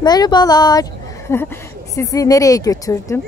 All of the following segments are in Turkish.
Merhabalar. Sizi nereye götürdüm?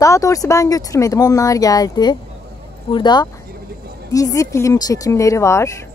Daha doğrusu ben götürmedim. Onlar geldi. Burada dizi film çekimleri var.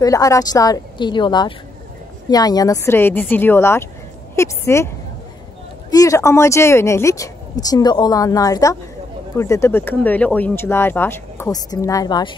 Böyle araçlar geliyorlar. Yan yana sıraya diziliyorlar. Hepsi bir amaca yönelik içinde olanlar da burada da bakın böyle oyuncular var. Kostümler var.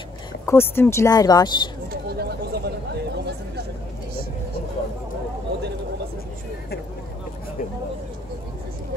Kostümcüler var.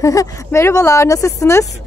Merhabalar, nasılsınız?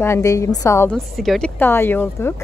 Ben de iyiyim, sağ olun. Sizi gördük, daha iyi olduk.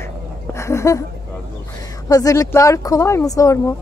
Hazırlıklar kolay mı, zor mu?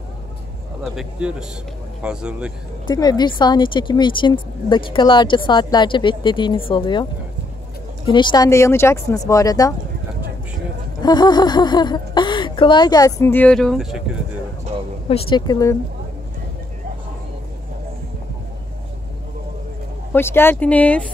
Valla bekliyoruz. Hazırlık. Değil mi? Bir sahne çekimi için dakikalarca, saatlerce beklediğiniz oluyor. Güneşten de yanacaksınız bu arada. Yapacak bir şey yok. Kolay gelsin diyorum. Teşekkür ediyorum. Sağ olun. Hoşçakalın. Hoş geldiniz.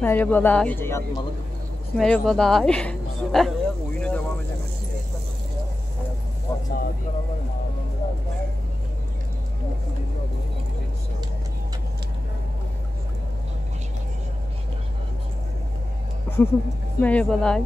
Merhabalar. Merhabalar. Oyuna devam. Merhabalar.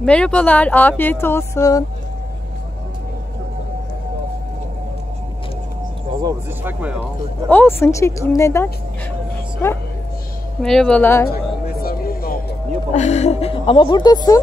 Merhabalar, afiyet olsun. Allah bizi çakma ya. Olsun çekeyim neden? Merhabalar. Ama buradasın.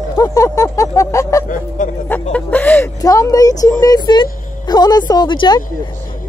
Tam da içindesin. O nasıl olacak?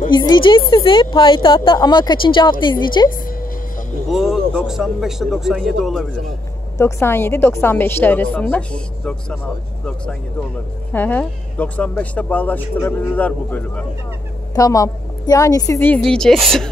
İzleyeceğiz sizi payitahtta ama kaçıncı hafta izleyeceğiz? Bu 95 ile 97 olabilir. 97-95'li arasında. 96, 97 olabilir. Hı hı. 95'te bağdaştırabilirler bu bölümü. Tamam. Yani sizi izleyeceğiz.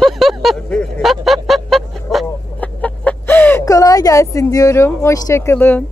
Kolay gelsin diyorum. Hoşçakalın.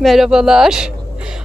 Merhabalar.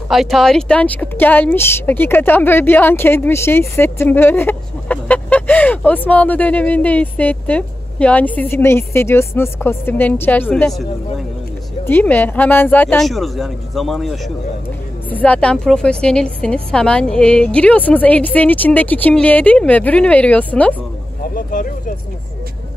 Ay tarihten çıkıp gelmiş. Hakikaten böyle bir an kendimi şey hissettim böyle. Osmanlı döneminde hissettim. Yani siz ne hissediyorsunuz kostümlerin içerisinde? hissediyoruz. Değil mi? Hemen zaten Yaşıyoruz yani zamanı yaşıyoruz yani. siz zaten profesyonelisiniz. Hemen e, giriyorsunuz elbisenin içindeki kimliğe değil mi? Bürünü veriyorsunuz. Doğru.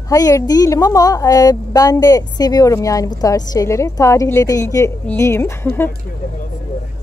Hayır değilim ama e, ben de seviyorum yani bu tarz şeyleri. Tarihle de ilgiliyim.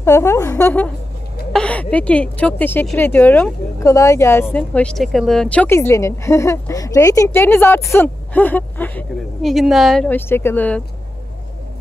Peki çok teşekkür ediyorum. Kolay gelsin. Hoşçakalın. Çok izlenin. Reytingleriniz artsın. İyi günler. Hoşçakalın.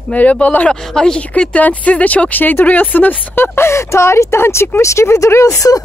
Merhabalar. Ay hakikaten siz de çok şey duruyorsunuz. Tarihten çıkmış gibi duruyorsunuz.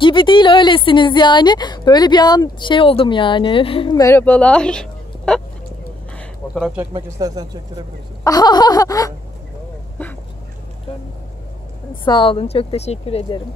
Gibi değil öylesiniz yani. Böyle bir an şey oldum yani. Merhabalar. Fotoğraf çekmek istersen çektirebilirsin. Sağ olun. Çok teşekkür ederim.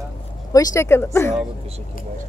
Hoşçakalın. Sağ olun. Teşekkürler.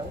Ne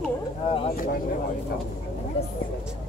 bu? Ha,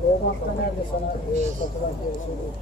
Oğlak'ta nerede sana e, satılan yeri söylüyorum.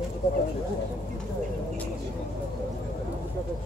İkinci kata çıkıyor. İkinci kata çıkıyor.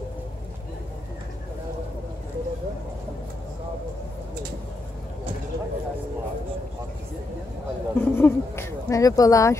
Sağ olun. Merhabalar.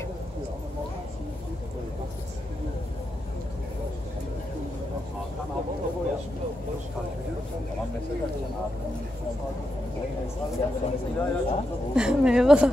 Merhabalar.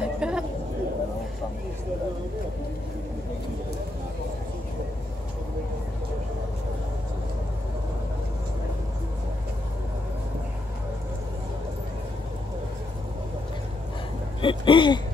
う、う。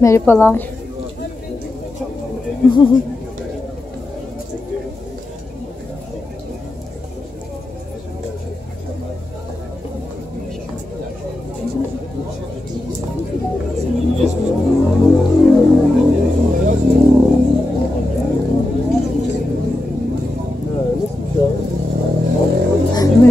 Merhabalar.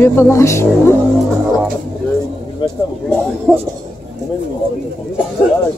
Merhabalar.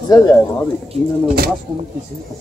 Güzel yani. Abi inanılmaz komik kesinlikle.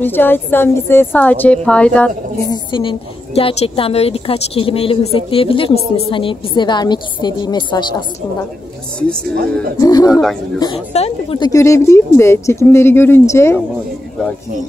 Rica etsem bize sadece Paydat dizisinin gerçekten böyle birkaç kelimeyle özetleyebilir misiniz? Hani bize vermek istediği mesaj aslında. Siz e, nereden geliyorsunuz? Ben de burada görevliyim de çekimleri görünce Ama belki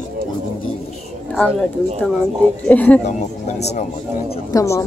değildir. anladım. Tamam peki. Ama benzin almak gerekiyor. tamam.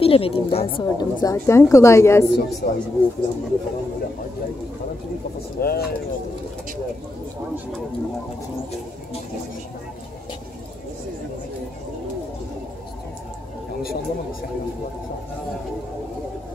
Bilemediğimden sordum zaten. Kolay gelsin.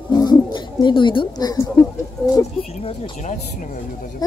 ne duydun? Filmi ödüyor. Cinayet işini mi ödüyordu acaba?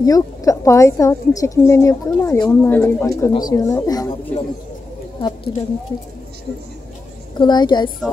Yok, Payitaht'ın çekimlerini yapıyorlar ya, onlarla ilgili konuşuyorlar. Abdülhamit'i. Kolay gelsin.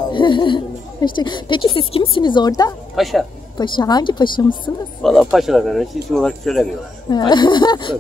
Peki siz kimsiniz orada? Paşa. Paşa, hangi paşa mısınız? Valla paşalar ben hiç isim olarak söylemiyorlar.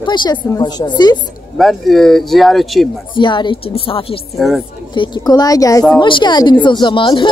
Paşasınız. Siz? Ben e, ziyaretçiyim ben. Ziyaretçi, misafirsiniz. Evet. Peki, kolay gelsin. Sağ olun, Hoş geldiniz o zaman.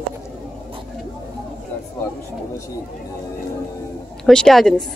Hoş geldiniz.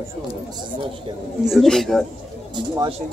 Hoşçakalın. Hoş geldiniz. Şöyle bizim Ayşegül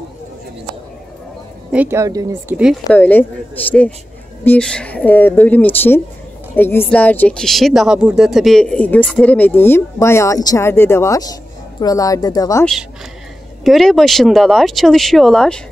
Ve gördüğünüz gibi böyle işte bir e, bölüm için e, yüzlerce kişi daha burada tabii gösteremediğim bayağı içeride de var. Buralarda da var. Görev başındalar, çalışıyorlar.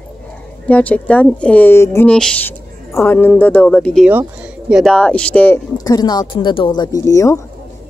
Gerçekten e, güneş arnında da olabiliyor ya da işte karın altında da olabiliyor.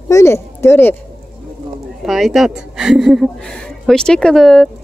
Böyle görev. Paydat. Hoşçakalın.